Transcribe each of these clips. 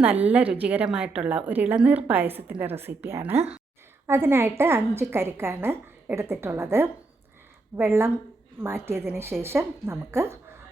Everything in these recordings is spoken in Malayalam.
നല്ല രുചികരമായിട്ടുള്ള ഒരു ഇളനീർ പായസത്തിന്റെ റെസിപ്പിയാണ്. അതിനായിട്ട് അഞ്ച് കരിക്കാണ് എടുത്തിട്ടുള്ളത്. വെള്ളം മാറ്റിയതിന് ശേഷം നമുക്ക്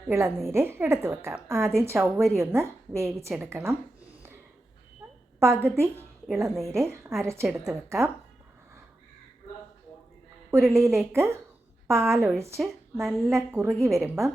ഇളനീര് എടുത്തു വെക്കാം. ആദ്യം ചവ്വരി ഒന്ന് വേവിച്ചെടുക്കണം. പകുതി ഇളനീര് അരച്ചെടുത്ത് വെക്കാം. ഉരുളിയിലേക്ക് പാലൊഴിച്ച് നല്ല കുറുകി വരുമ്പം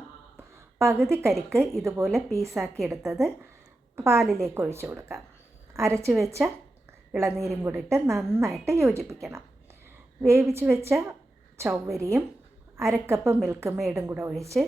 പകുതി കരിക്ക് ഇതുപോലെ പീസാക്കി എടുത്തത് പാലിലേക്ക് ഒഴിച്ചു കൊടുക്കാം. അരച്ച് വെച്ച ഇളനീരും കൂടി ഇട്ട് നന്നായിട്ട് യോജിപ്പിക്കണം. വേവിച്ച് വെച്ച ചൗവരിയും അരക്കപ്പ് മിൽക്ക് മെയ്ഡും കൂടെ ഒഴിച്ച്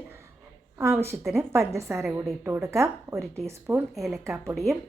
ആവശ്യത്തിന് പഞ്ചസാര കൂടി ഇട്ട് കൊടുക്കാം. ഒരു ടീസ്പൂൺ ഏലക്കാപ്പൊടിയും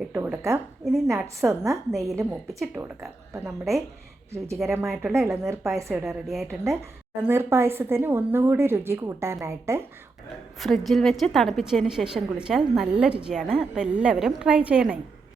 ഇട്ട് കൊടുക്കാം. ഇനി നട്ട്സ് ഒന്ന് നെയ്യിൽ മൂപ്പിച്ചിട്ട് കൊടുക്കാം. അപ്പോൾ നമ്മുടെ രുചികരമായിട്ടുള്ള ഇളനീർ പായസം ഇവിടെ റെഡി ആയിട്ടുണ്ട്. ഇളനീർ പായസത്തിന് ഒന്നുകൂടി രുചി കൂട്ടാനായിട്ട് ഫ്രിഡ്ജിൽ വെച്ച് തണുപ്പിച്ചതിന് ശേഷം കുളിച്ചാൽ നല്ല രുചിയാണ്. അപ്പോൾ എല്ലാവരും ട്രൈ ചെയ്യണേ.